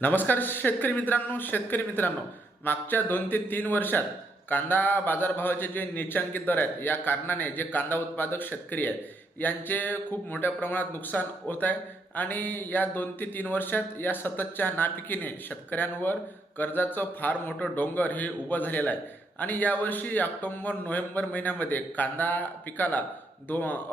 नमस्कार शेतकरी मित्रांनो शेतकरी मित्रांनो. मागच्या दोन ते तीन वर्षात कांदा बाजारभावाचे जे निचांकित दर आहेत या कारणाने जे कांदा उत्पादक शेतकरी आहेत यांचे खूप मोठ्या प्रमाणात नुकसान होत आहे आणि या दोन ते तीन वर्षात या सततच्या नापिकीने शेतकऱ्यांवर कर्जाचं फार मोठं डोंगर हे उभं झालेलं आहे. आणि यावर्षी ऑक्टोबर नोव्हेंबर महिन्यामध्ये कांदा पिकाला दो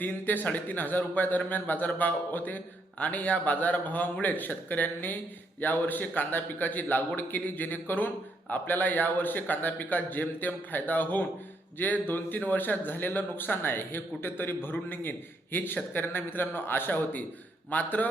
तीन ते साडेतीन हजार रुपया दरम्यान बाजारभाव होते आणि या बाजारभावामुळे शेतकऱ्यांनी यावर्षी कांदा पिकाची लागवड केली जेणेकरून आपल्याला यावर्षी कांदा पिकात जेमतेम फायदा होऊन जे दोन तीन वर्षात झालेलं नुकसान आहे हे कुठेतरी भरून निघेल हीच शेतकऱ्यांना मित्रांनो आशा होती. मात्र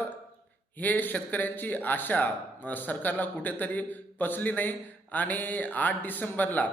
हे शेतकऱ्यांची आशा सरकारला कुठेतरी पचली नाही आणि आठ डिसेंबरला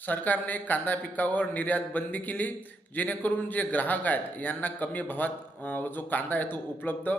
सरकारने कांदा पिकावर निर्यात बंदी केली जेणेकरून जे ग्राहक आहेत यांना कमी भावात जो कांदा आहे तो उपलब्ध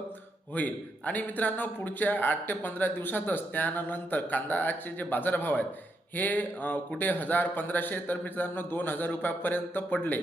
होईल. आणि मित्रांनो पुढच्या आठ ते पंधरा दिवसातच त्यानंतर कांदाचे जे बाजारभाव आहेत हे कुठे हजार पंधराशे तर मित्रांनो दोन हजार रुपयापर्यंत पडले.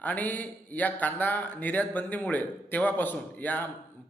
आणि या कांदा निर्यात बंदीमुळे तेव्हापासून या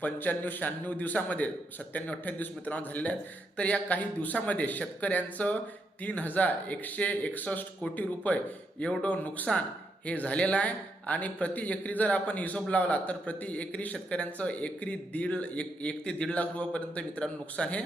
पंच्याण्णव शहाण्णव दिवसामध्ये सत्त्याण्णव अठ्ठ्याण्णव दिवस मित्रांनो झालेले आहेत. तर या काही दिवसामध्ये शेतकऱ्यांचं तीन हजार एकशे एकसष्ट कोटी रुपये एवढं नुकसान हे झालेलं आहे. आणि प्रति एकरी जर आपण हिशोब लावला तर प्रति एकरी शेतकऱ्यांचं एकरी दीड एक एक ते दीड लाख रुपयापर्यंत मित्रांनो नुकसान हे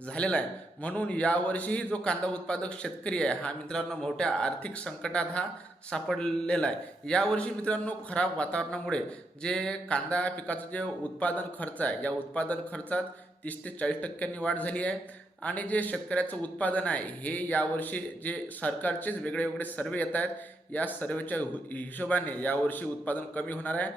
झालेलं आहे. म्हणून यावर्षीही जो कांदा उत्पादक शेतकरी आहे हा मित्रांनो मोठ्या आर्थिक संकटात हा सापडलेला आहे. यावर्षी मित्रांनो खराब वातावरणामुळे जे कांदा पिकाचं जे उत्पादन खर्च आहे या उत्पादन खर्चात तीस ते चाळीस टक्क्यांनी वाढ झाली आहे. आणि जे शेतकऱ्याचं उत्पादन आहे हे यावर्षी जे सरकारचेच वेगळे वेगळे सर्वे येत आहेत या सर्वेच्या हिशोबाने यावर्षी उत्पादन कमी होणार आहे.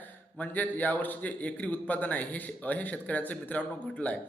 म्हणजेच यावर्षी जे एकरी उत्पादन आहे हे शे- हे शेतकऱ्याचं मित्रांनो घटलं आहे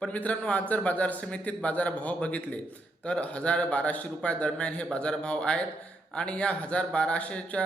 पण मित्रांनो आज जर बाजार समितीत बाजारभाव बघितले तर हजार बाराशे रुपया दरम्यान हे बाजारभाव आहेत. आणि या हजार बाराशेच्या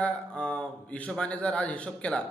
हिशोबाने जर आज हिशोब केला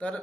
तर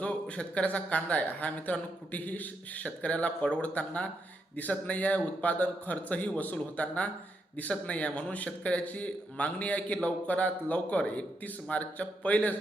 जो शेतकऱ्याचा कांदा आहे हा मित्रांनो कुठेही श- शेतकऱ्याला परवडताना दिसत नाही आहे उत्पादन खर्चही वसूल होताना दिसत नाही आहे म्हणून शेतकऱ्याची मागणी आहे की लवकरात लवकर एकतीस मार्चच्या पहिलेच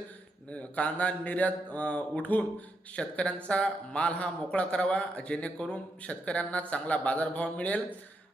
कांदा निर्यात उठून शेतकऱ्यांचा माल हा मोकळा करावा जेणेकरून शेतकऱ्यांना चांगला बाजारभाव मिळेल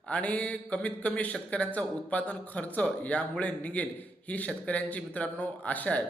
आणि कमीत कमी शेतकऱ्यांचा उत्पादन खर्च यामुळे निघेल ही शेतकऱ्यांची मित्रांनो आशा आहे.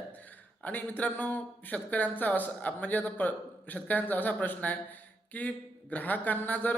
आणि मित्रांनो शेतकऱ्यांचा असं म्हणजे आता प शेतकऱ्यांचा असा प्रश्न आहे की ग्राहकांना जर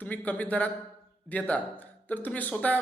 तुम्ही कमी दरात देता तर तुम्ही स्वतः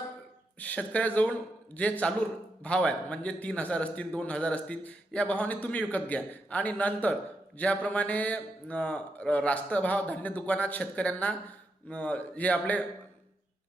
शेतकऱ्याजवळ जे चालू भाव आहेत म्हणजे तीन हजार असतील दोन हजार असतील या भावाने तुम्ही विकत घ्या. आणि नंतर ज्याप्रमाणे रास्त भाव धान्य दुकानात शेतकऱ्यांना जे आपले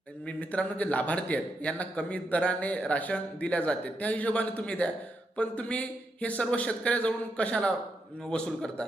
मित्रांनो जे लाभार्थी आहेत यांना कमी दराने राशन दिल्या जाते त्या हिशोबाने तुम्ही द्या. पण तुम्ही हे सर्व शेतकऱ्याजवळून कशाला वसूल करता?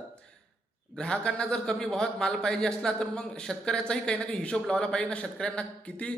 ग्राहकांना जर कमी भावात माल पाहिजे असला तर मग शेतकऱ्याचाही काही ना काही हिशोब लावला पाहिजे ना. शेतकऱ्यांना किती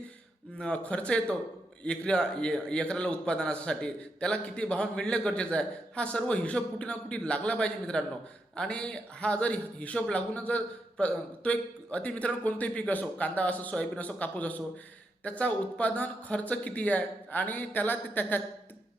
खर्च येतो एकऱ्या ए- एकराला उत्पादनासाठी? त्याला किती भाव मिळणे गरजेचं आहे? हा सर्व हिशोब कुठे ना कुठे लागला पाहिजे मित्रांनो. आणि हा जर हिशोब लागून जर प्र तो एक अति मित्रांनो कोणतंही पीक असो कांदा असो सोयाबीन असो कापूस असो त्याचा उत्पादन खर्च किती आहे? आणि त्याला ते- त्या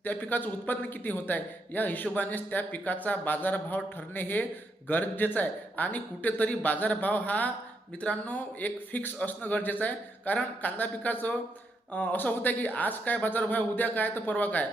त्या- पिकाचं उत्पन्न किती होत आहे या हिशोबानेच त्या पिकाचा बाजारभाव ठरणे हे गरजेचं आहे. आणि कुठेतरी बाजारभाव हा मित्रांनो एक फिक्स असणं गरजेचं आहे. कारण कांदा पिकाचं असं होतं की आज काय बाजारभाव उद्या काय तर परवा काय?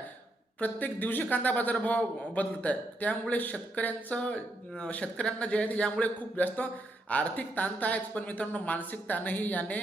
प्रत्येक दिवशी कांदा बाजारभाव बदलत आहे त्यामुळे शेतकऱ्यांचं शेतकऱ्यांना जे आहे ते यामुळे खूप जास्त आर्थिक ताण तर आहेच पण मित्रांनो मानसिक ताणही याने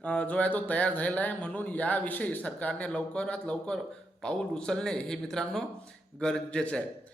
जो आहे तो तयार झालेला आहे. म्हणून याविषयी सरकारने लवकरात लवकर पाऊल उचलणे हे मित्रांनो गरजेचं आहे.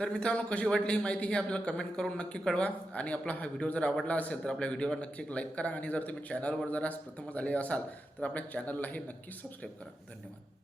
तर मित्रांनो कशी वाटली ही माहिती ही आपल्याला कमेंट करून नक्की कळवा. आणि आपला हा व्हिडिओ जर आवडला असेल तर आपल्या व्हिडिओला नक्की एक लाईक करा. आणि जर तुम्ही चॅनलवर जर आज प्रथमच आले असाल तर आपल्या चॅनललाही नक्की सबस्क्राईब करा. धन्यवाद.